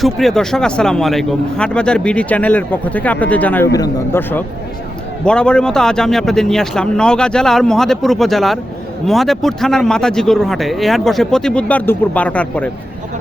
সুপ্রিয় দর্শক, আসসালামু আলাইকুম। হাটবাজার বিডি চ্যানেলের পক্ষ থেকে আপনাদের জানাই অভিনন্দন। দর্শক, বরাবরের মতো আজ আমি আপনাদের নিয়ে আসলাম নওগাঁ জেলার মহাদেবপুর উপজেলার মহাদেবপুর থানার মাতাজি গরুর হাটে। এই হাট বসে প্রতি বুধবার দুপুর বারোটার পরে।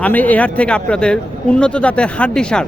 আমি এই হাট থেকে আপনাদের উন্নত জাতের হাড্ডি সার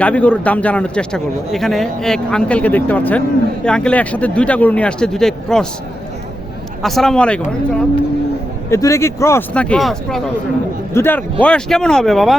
গাবি গরুর দাম জানানোর চেষ্টা করব। এখানে এক আঙ্কেলকে দেখতে পাচ্ছেন। এই আঙ্কেলে একসাথে দুইটা গরু নিয়ে আসছে দুইটাই ক্রস আসসালামু আলাইকুম। এ দুটো কি ক্রস নাকি? দুটার বয়স কেমন হবে বাবা?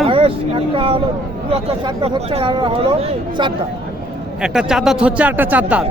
একটা চার দাঁত হচ্ছে আর একটা চার দাঁত।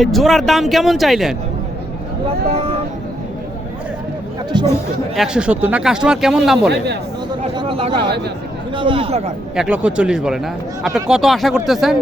এই জোড়ার দাম কেমন চাইলেন? একশো সত্তর। না কাস্টমার কেমন দাম বলে? এক লক্ষ চল্লিশ বলে না? আপনি কত আশা করতেছেন?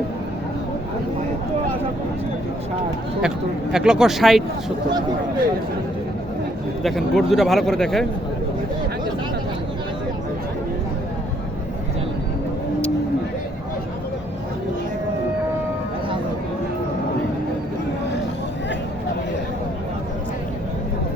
এক লক্ষ ষাট। সত্তর। দেখেন গোট দুটা ভালো করে দেখেন।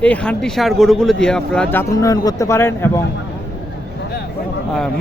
এই হান্ডি সার গরুগুলো দিয়ে আপনারা জাত উন্নয়ন করতে পারেন এবং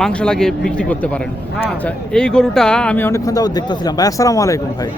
মাংস লাগিয়ে বিক্রি করতে পারেন। আচ্ছা এই গরুটা আমি অনেকক্ষণ যাবত দেখতেছিলাম। ভাই আসসালামু আলাইকুম ভাই।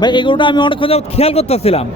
ভাই এই গরুটা আমি অনেকক্ষণ যাবত খেয়াল করতেছিলাম।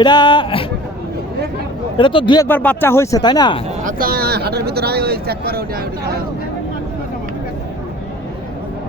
এটা এটা তো দু একবার বাচ্চা হয়েছে তাই না? আচ্ছা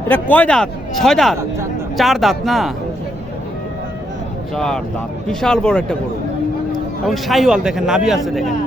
এটা কয় দাঁত? ছয় দাঁত। চার দাঁত না? চার দাঁত। বিশাল বড় একটা গরু। এবং শাহিওয়াল দেখেন নাবি আছে দেখেন।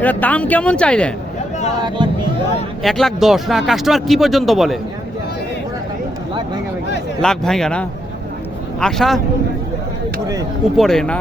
এটা দাম কেমন চাইলেন এক লাখ দশ। না কাস্টমার কি পর্যন্ত বলে? লাখ ভাঙা না? আশা? উপরে না?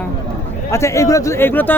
আচ্ছা এগুলো এগুলো তো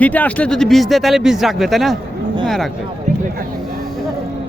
হিটে আসলে যদি বীজ দেয়, তাহলে বীজ রাখবে, তাই না? হ্যাঁ রাখবে।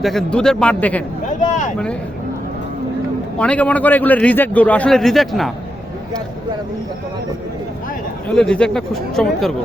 দেখেন, দুধের মাঠ দেখেন। মানে অনেকে মনে করে এগুলো রিজেক্ট গরু। আসলে রিজেক্ট না। এগুলো রিজেক্ট না খুব চমৎকার গো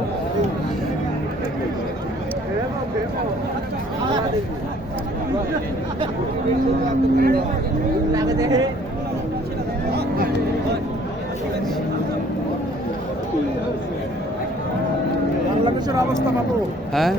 হ্যাঁ?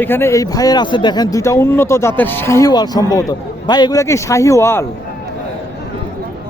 এখানে এই ভাইয়ের আছে দেখেন দুইটা উন্নত জাতের শাহিওয়াল সম্ভবত। ভাই এগুলা কি শাহিওয়াল?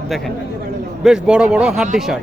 দেখেন। বেশ বড় বড় হাড্ডি সার।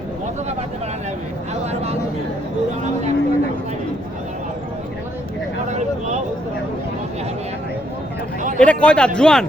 এটা কয় দাঁত, জোয়ান?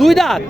দুই দাঁত?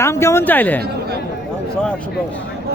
দাম কেমন চাইলেন?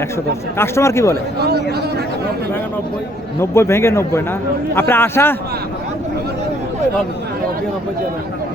একশো দশ। কাস্টমার কি বলে? নব্বই ভেঙে নব্বই। না আপনার আশা?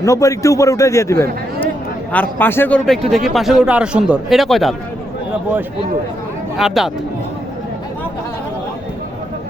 নব্বই একটু উপরে উঠে দিয়ে দিবেন। আর পাশের গরুটা একটু দেখি পাশের গরুটা আরও সুন্দর। এটা কয় দাঁত? এটা বয়স পনেরো। আর দাঁত?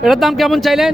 এটার দাম কেমন চাইলেন?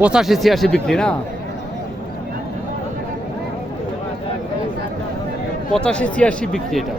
পঁচাশি ছিয়াশি বিক্রি না? পঁচাশি ছিয়াশি বিক্রি এটা।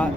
আর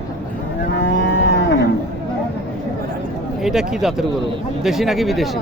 এটা কি জাতের গরু? দেশি নাকি বিদেশি?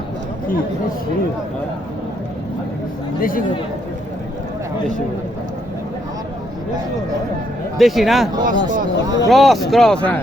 দেশি গরু। দেশি গরু। দেশি না? ক্রস ক্রস হ্যাঁ।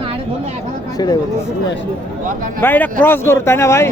সেটাই ভাই এটা ক্রস গরু তাই না ভাই?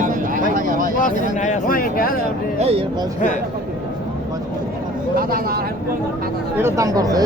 এটার দাম করছে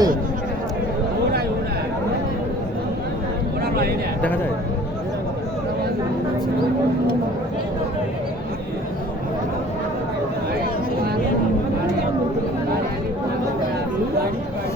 দেখা যায়?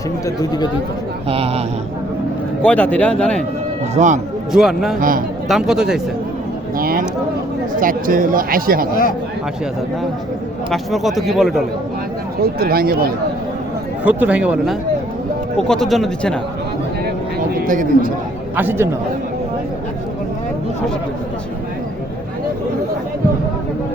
সিমটা দুই দিকে দুই হ্যাঁ হ্যাঁ হ্যাঁ। কয় দাঁতিরা জানেন? জোয়ান। জোয়ান না? হ্যাঁ। দাম কত চাইছে? দাম হলো আশি হাজার। আশি হাজার না? কাস্টমার কত কি বলে টলে? সত্তর ভাঙে বলে। সত্তর ভেঙে বলে না? ও কতর জন্য দিচ্ছে না? থেকে দিচ্ছে। আশির জন্য?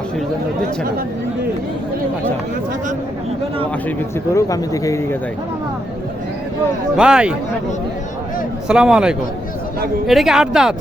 আশির জন্য দিচ্ছে না। আচ্ছা। বিক্রি করুক, আমি দেখে এদিকে যাই। ভাই, সালাম আলাইকুম। এটা কি আট দাঁত?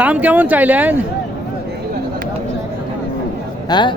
দাম কেমন চাইলেন? হ্যাঁ?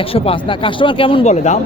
একশো পাঁচ। না, কাস্টমার কেমন বলে দাম?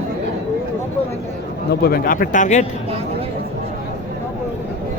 নব্বই ব্যাংক। আপনার টার্গেট?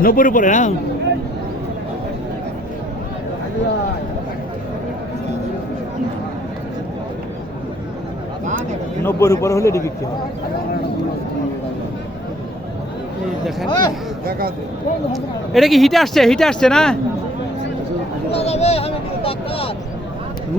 নব্বইয়ের উপরে না নব্বইয়ের উপরে হলে এটি বিক্রি হবে এটা কি হিটে আসছে হিটে আসছে না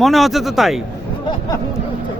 মনে হচ্ছে তো তাই।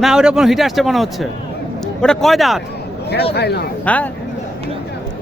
না ওটা কোনো হিটে আসছে মনে হচ্ছে। ওটা কয় দাঁত? হ্যাঁ?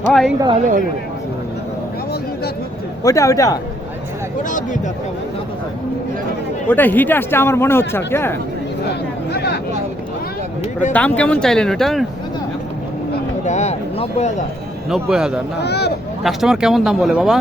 হ্যাঁ ইনকা ভালো হবে ওইটা ওইটা। ওটা হিট আসছে আমার মনে হচ্ছে আর কি হ্যাঁ। দাম কেমন চাইলেন ওটার নব্বই হাজার, না। কাস্টমার কেমন দাম বলে বাবা?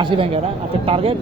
আশি ব্যাংকের আপনার টার্গেট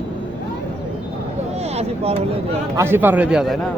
পার হলে আশি পার হলে দেওয়া যায়, না?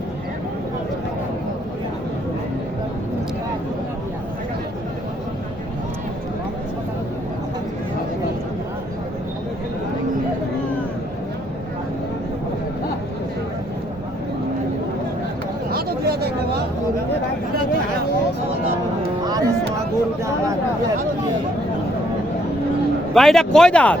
ভাই এটা কয় দাঁত?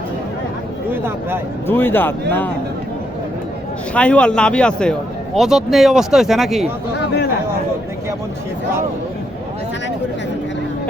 দুই দাম ভাই। দুই দাঁত না। শাহিওয়াল নাবি আছে। অযত্নে এই অবস্থা হয়েছে নাকি? কেমন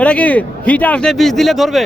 এটা কি হিট আসলে বীজ দিলে ধরবে?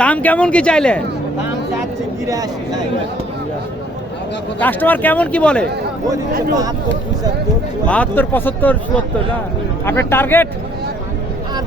দাম কেমন কি চাইলে? কাস্টমার কেমন কি বলে? বাহাত্তর পঁচাত্তর চুয়াত্তর না? আপনার টার্গেট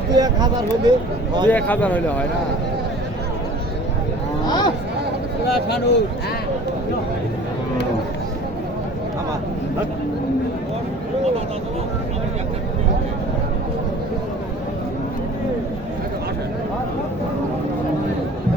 দু এক হাজার হয় না?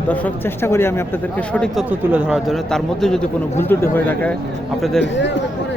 দর্শক চেষ্টা করি আমি আপনাদেরকে সঠিক তথ্য তুলে ধরার জন্য। তার মধ্যে যদি কোনো ভুল ত্রুটি হয়ে থাকে আপনাদের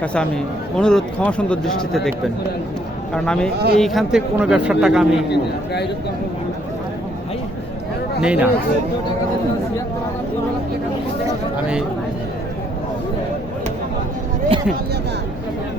কাছে আমি অনুরোধ ক্ষমা সুন্দর দৃষ্টিতে দেখবেন। কারণ আমি এইখান থেকে কোনো ব্যবসার টাকা আমি নেই না। আমি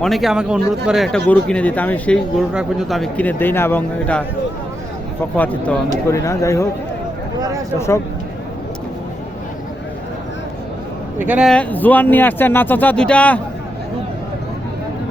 অনেকে আমাকে অনুরোধ করে একটা গরু কিনে দিতে। আমি সেই গরুটা পর্যন্ত আমি কিনে দেই না এবং এটা পক্ষপাতিত্ব আমি করি না। যাই হোক, দর্শক, এখানে জোয়ান নিয়ে আসছেন। না, চাচা, দুইটা?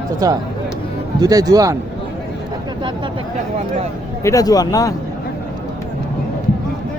চাচা, দুইটাই জোয়ান। এটা জোয়ান না?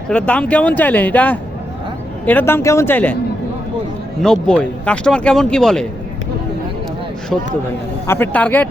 এটার দাম কেমন চাইলেন এটা? এটার দাম কেমন চাইলেন? নব্বই। কাস্টমার কেমন কি বলে? সত্তর আপনার টার্গেট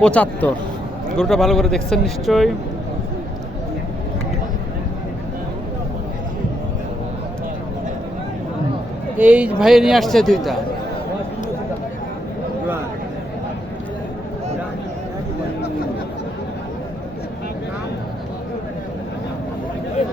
পঁচাত্তর। গরুটা ভালো করে দেখছেন নিশ্চয়ই। এই ভাই নিয়ে আসছে দুইটা এই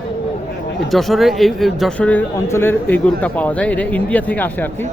যশোরের এই যশোরের অঞ্চলের এই গরুটা পাওয়া যায়। এটা ইন্ডিয়া থেকে আসে আর কি।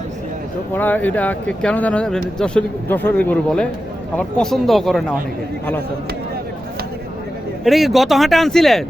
তো ওরা এটা কেন যেন যশোর, যশোরের গরু বলে। আবার পছন্দও করে না অনেকে। ভালো আছে। এটা কি গত হাটে আনছিলেন?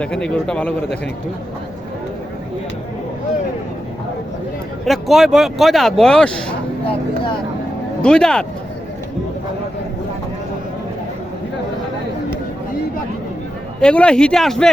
দেখেন এই গরুটা ভালো করে দেখেন একটু। এটা কয় কয় দাঁত? বয়স? দুই দাঁত? এগুলো হিটে আসবে?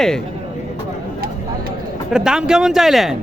এটার দাম কেমন চাইলেন?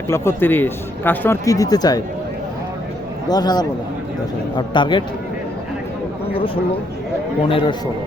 এক লক্ষ তিরিশ। কাস্টমার কি দিতে চায়? দশ হাজার বলো। আর টার্গেট? পনেরো ষোলো। পনেরো ষোলো।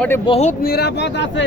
ওটি বহুত নিরাপদ আছে।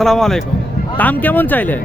আসসালামু আলাইকুম। দাম কেমন চাইলে?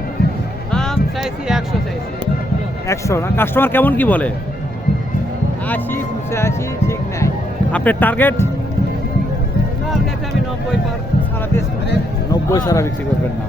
দাম চাইছি একশো চাইছি। একশো না? কাস্টমার কেমন কি বলে? আশি পঁচাশি ঠিক নাই। আপনার টার্গেট টার্গেট নব্বই সারা বিক্রি করবেন না।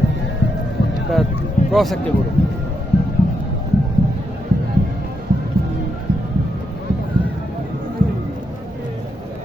এটা ক্রস একটা গরু।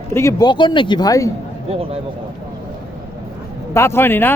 এটা কি বকন নাকি ভাই? বকন ভাই বকন। দাঁত হয়নি না?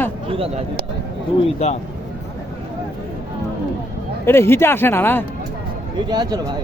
দুই দাঁত এটা হিটে আসে না না? ভাই।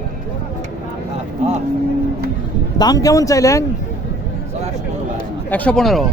দাম কেমন চাইলেন? একশো পনেরো।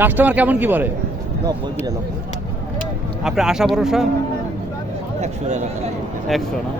কাস্টমার কেমন কি বলে? নব্বই বিরানব্বই। আপনার আশা ভরসা? একশো একশো না?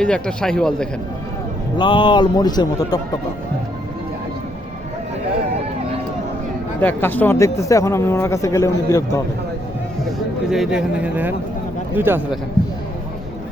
এই যে একটা শাহিওয়াল দেখেন। লাল মরিচের মতো টকটকা দেখ কাস্টমার দেখতেছে এখন আমি ওনার কাছে গেলে উনি বিরক্ত হবে। এই যে, এই দেখেন এখানে দেখেন, দুইটা আছে দেখেন।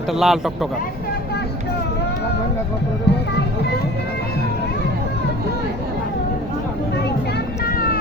একটা লাল টকটকা।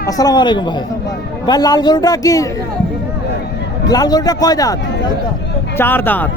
আসসালামু আলাইকুম ভাই। ভাই, লাল গরুটা কি, লাল গরুটা কয় দাঁত? চার দাঁত।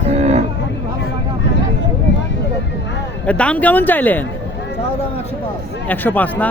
দাম কেমন চাইলেন? একশো পাঁচ না?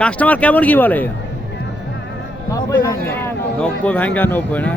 কাস্টমার কেমন কি বলে? নব্বই ভাঙ্গা নব্বই না?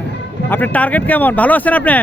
আপনার টার্গেট কেমন? ভালো আছেন আপনি?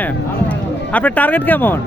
আপনার টার্গেট কেমন?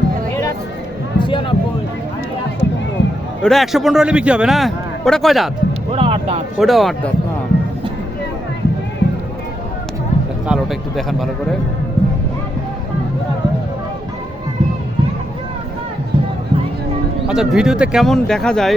ওটা একশো পনেরো হলে বিক্রি হবে না? ওটা কয় দাঁত? ওটাও আট দাঁত কালোটা একটু দেখান ভালো করে। আচ্ছা ভিডিওতে কেমন দেখা যায়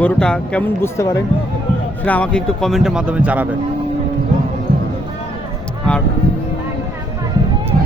গরুটা? কেমন বুঝতে পারেন? সেটা আমাকে একটু কমেন্টের মাধ্যমে জানাবেন।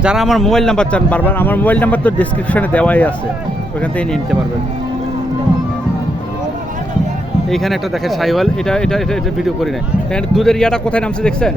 যারা আমার মোবাইল নাম্বার চান বারবার আমার মোবাইল নাম্বার তো ডিসক্রিপশনে দেওয়াই আছে। ওখান থেকে নিয়ে নিতে পারবেন। এইখানে একটা দেখেন সাইওয়াল এটা এটা এটা এটা ভিডিও করি না এখানে দুধের ইয়াটা কোথায় নামছে দেখছেন?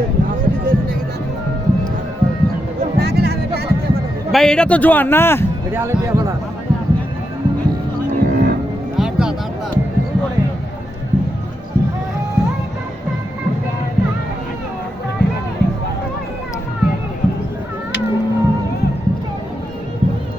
ভাই এটা তো জোয়ান না?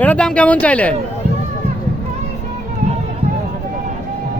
এটার দাম কেমন চাইলে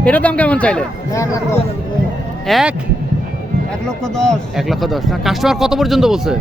এটার দাম কেমন চাইলে এক? এক লক্ষ দশ। এক লক্ষ দশ না কাস্টমার কত পর্যন্ত বলছে।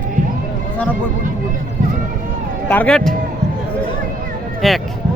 টার্গেট এক এক।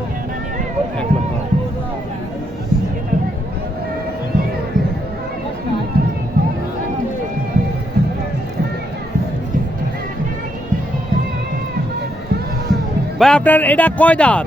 ভাই, আপনার এটা কয় দাঁত?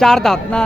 চার দাঁত না?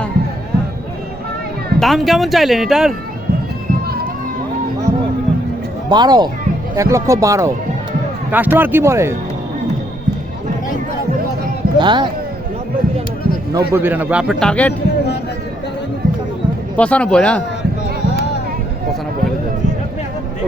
দাম কেমন চাইলেন এটার? বারো, এক লক্ষ বারো। কাস্টমার কি বলে? হ্যাঁ? নব্বই বিরানব্বই। আপনার টার্গেট পঁচানব্বই, না? পঁচানব্বই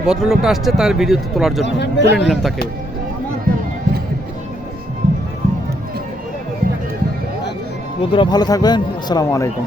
ভদ্রলোকটা আসছে, তার ভিডিও তোলার জন্য। তুলে নিলাম তাকে। বন্ধুরা ভালো থাকবেন। আসসালামু আলাইকুম।